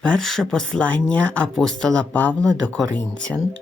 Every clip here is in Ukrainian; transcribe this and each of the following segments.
Перше послання апостола Павла до Коринтян,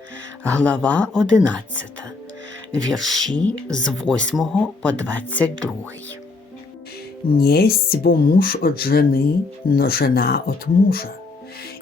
глава 11, вірші з 8 по 22. Несть бо муж от жены, но жена от мужа.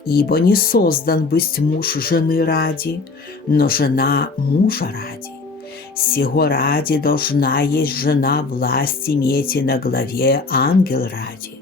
Ибо не создан быть муж жены ради, но жена мужа ради. Сего ради должна есть жена власть иметь и на главе ангел ради.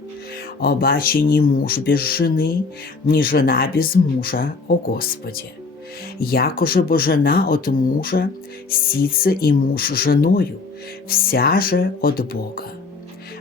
Обаче ни муж без жены, ни жена без мужа, о Господі. Якоже бо жена от мужа, сіце і муж женою, вся же от Бога.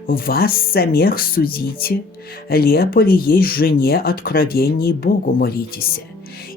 Вас самих судите, лепо ли есть жене откровений Богу молитеся,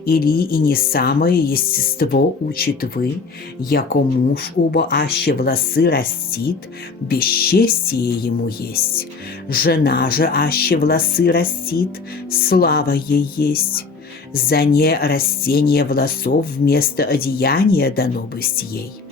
или и не самое естество учит вы, яко муж убо аще власы растит, бесчестие ему есть. Жена же аще власы растит, слава ей есть. За не растение волосов вместо одеяния дано быть ей.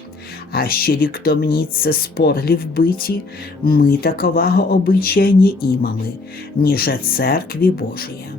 Аще ли кто мнится спорлив быти, мы такового обычая не имамы, ниже церкви Божия.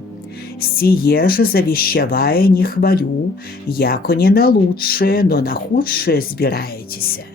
Сие же завещевая не хвалю, яко не на лучшее, но на худшее сбираетеся.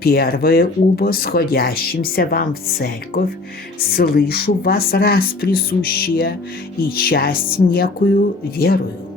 Первое убо, сходящимся вам в церковь, слышу вас раз присущие, и часть некую верую.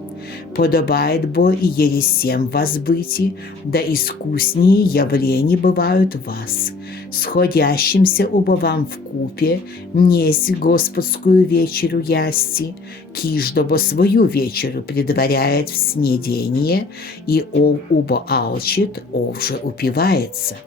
Подобает бо и ересем вас быти, да искуснее явления бывают вас, сходящимся оба вам в купе, несть господскую вечерю ясти, киждо бо свою вечерю предваряет в снедение, и ов убо алчит, ов же упивается.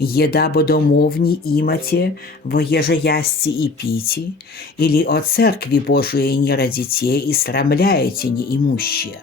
Еда бо домовні імате, воеже ясти и пити, или о церкви Божией не родите и срамляете неимущие.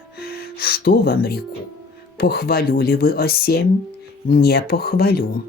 Что вам реку? Похвалю ли ви осем? Не похвалю.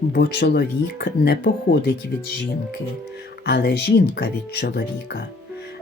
Бо чоловік не походить від жінки, але жінка від чоловіка.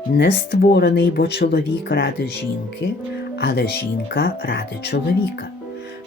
Не створений бо чоловік ради жінки, але жінка ради чоловіка.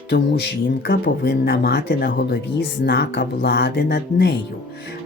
Тому жінка повинна мати на голові знака влади над нею,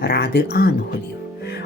ради ангелів.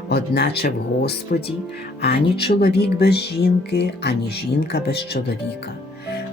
Одначе в Господі ані чоловік без жінки, ані жінка без чоловіка.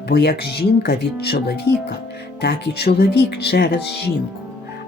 Бо як жінка від чоловіка, так і чоловік через жінку,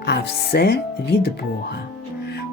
а все від Бога.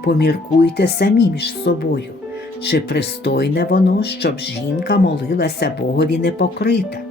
Поміркуйте самі між собою, чи пристойне воно, щоб жінка молилася Богові непокрита.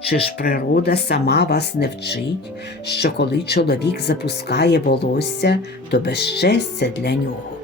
Чи ж природа сама вас не вчить, що коли чоловік запускає волосся, то безчестя для нього?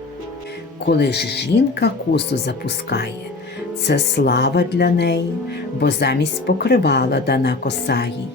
Коли ж жінка косу запускає, це слава для неї, бо замість покривала дана коса їй.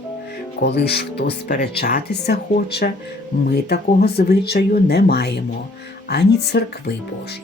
Коли ж хто сперечатися хоче, ми такого звичаю не маємо, ані церкви Божі.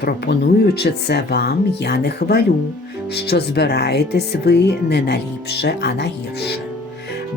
Пропонуючи це вам, я не хвалю, що збираєтесь ви не на ліпше, а на гірше.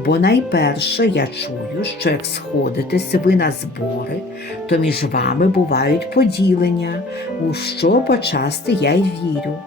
Бо найперше я чую, що як сходитесь ви на збори, то між вами бувають поділення, у що почасти я й вірю,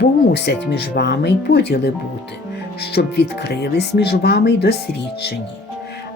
бо мусять між вами й поділи бути, щоб відкрились між вами й досвідчені.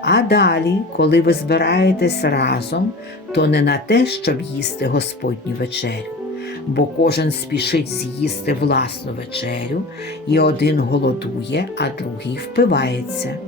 А далі, коли ви збираєтесь разом, то не на те, щоб їсти Господню вечерю, бо кожен спішить з'їсти власну вечерю, і один голодує, а другий впивається.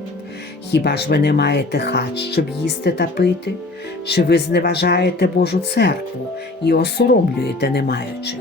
Хіба ж ви не маєте хат, щоб їсти та пити? Чи ви зневажаєте Божу церкву і осоромлюєте немаючих?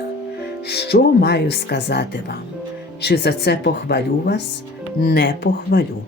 Що маю сказати вам? Чи за це похвалю вас? Не похвалю.